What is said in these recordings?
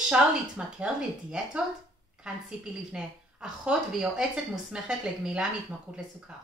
אפשר להתמכר לדיאטות? כאן ציפי לבנה, אחות ויועצת מוסמכת לגמילה מהתמכרות לסוכר.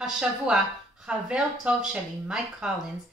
השבוע חבר טוב שלי, מייק קולינס,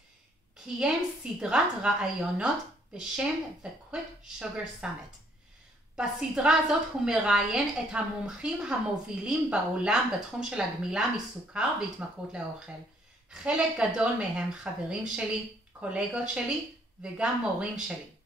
קיים סדרת רעיונות בשם The Quit Sugar Summit. בסדרה הזאת הוא מראיין את המומחים המובילים בעולם בתחום של הגמילה מסוכר והתמכרות לאוכל. חלק גדול מהם חברים שלי, קולגות שלי וגם מורים שלי.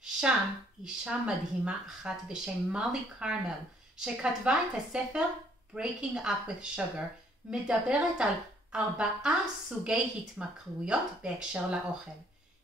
שם אישה מדהימה אחת בשם מולי קרמל, שכתבה את הספר Breaking Up with Sugar, מדברת על ארבעה סוגי התמכרויות בהקשר לאוכל.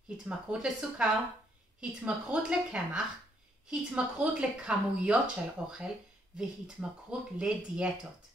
התמכרות לסוכר, התמכרות לקמח, התמכרות לכמויות של אוכל והתמכרות לדיאטות.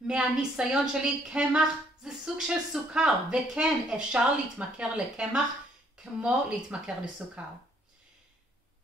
מהניסיון שלי, קמח זה סוג של סוכר, וכן, אפשר להתמכר לקמח כמו להתמכר לסוכר.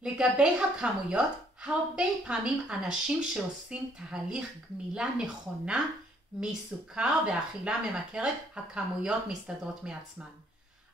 לגבי הכמויות, הרבה פעמים אנשים שעושים תהליך גמילה נכונה מסוכר ואכילה ממכרת, הכמויות מסתדרות מעצמן.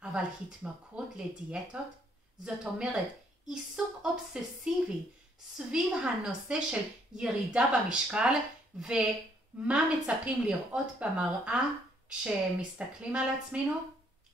אבל התמכרות לדיאטות, זאת אומרת עיסוק אובססיבי סביב הנושא של ירידה במשקל ומה מצפים לראות במראה כשמסתכלים על עצמנו,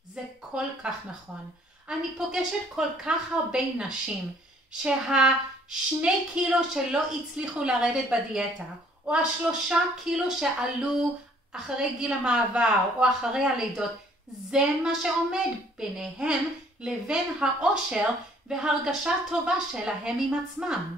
זה כל כך נכון. אני פוגשת כל כך הרבה נשים שהשני קילו שלא הצליחו לרדת בדיאטה, או השלושה קילו שעלו אחרי גיל המעבר או אחרי הלידות, זה מה שעומד ביניהם לבין האושר והרגשה טובה שלהם עם עצמם.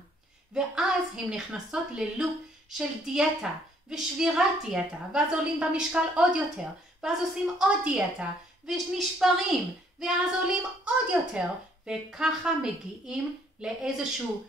ואז הן נכנסות ללופ של דיאטה ושבירת דיאטה, ואז עולים במשקל עוד יותר, ואז עושים עוד דיאטה, ונשברים, ואז עולים עוד יותר, וככה מגיעים לאיזשהו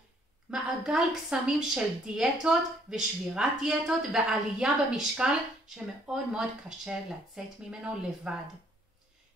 מעגל קסמים של דיאטות ושבירת דיאטות ועלייה במשקל שמאוד מאוד קשה לצאת ממנו לבד.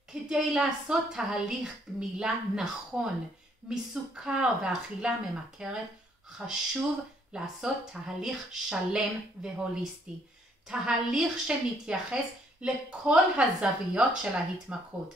כדי לעשות תהליך גמילה נכון מסוכר ואכילה ממכרת, חשוב לעשות תהליך שלם והוליסטי. תהליך שמתייחס לכל הזוויות של ההתמכרות,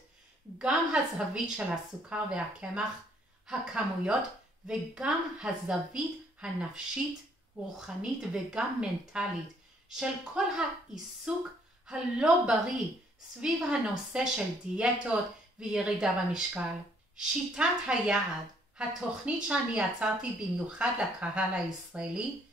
גם הזווית של הסוכר והקמח, הכמויות וגם הזווית הנפשית, רוחנית וגם מנטלית של כל העיסוק הלא בריא סביב הנושא של דיאטות וירידה במשקל. שיטת היעד, התוכנית שאני יצרתי במיוחד לקהל הישראלי,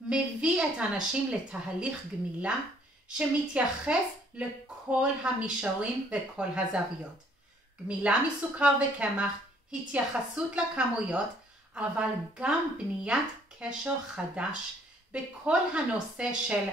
מביא את האנשים לתהליך גמילה שמתייחס לכל המישורים וכל הזוויות. גמילה מסוכר וקמח, התייחסות לכמויות, אבל גם בניית קשר חדש בכל הנושא של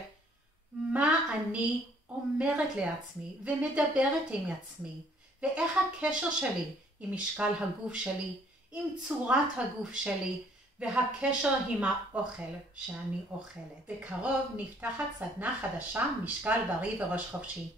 מה אני אומרת לעצמי ומדברת עם עצמי, ואיך הקשר שלי עם משקל הגוף שלי, עם צורת הגוף שלי, והקשר עם האוכל שאני אוכלת. בקרוב נפתחת סדנה חדשה, משקל בריא וראש חופשי.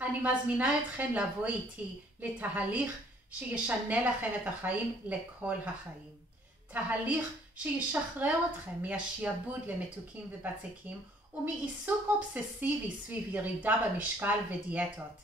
אני מזמינה אתכם לבוא איתי לתהליך שישנה לכם את החיים לכל החיים. תהליך שישחרר אתכם מהשיעבוד למתוקים ובצקים ומעיסוק אובססיבי סביב ירידה במשקל ודיאטות.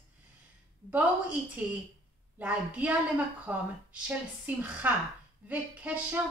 בואו איתי להגיע למקום של שמחה וקשר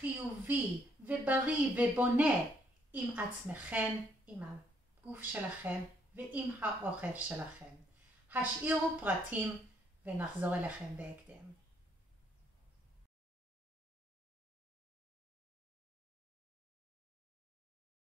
חיובי ובריא ובונה עם עצמכם, עם הגוף שלכם ועם האוכל שלכם. השאירו פרטים ונחזור אליכם בהקדם.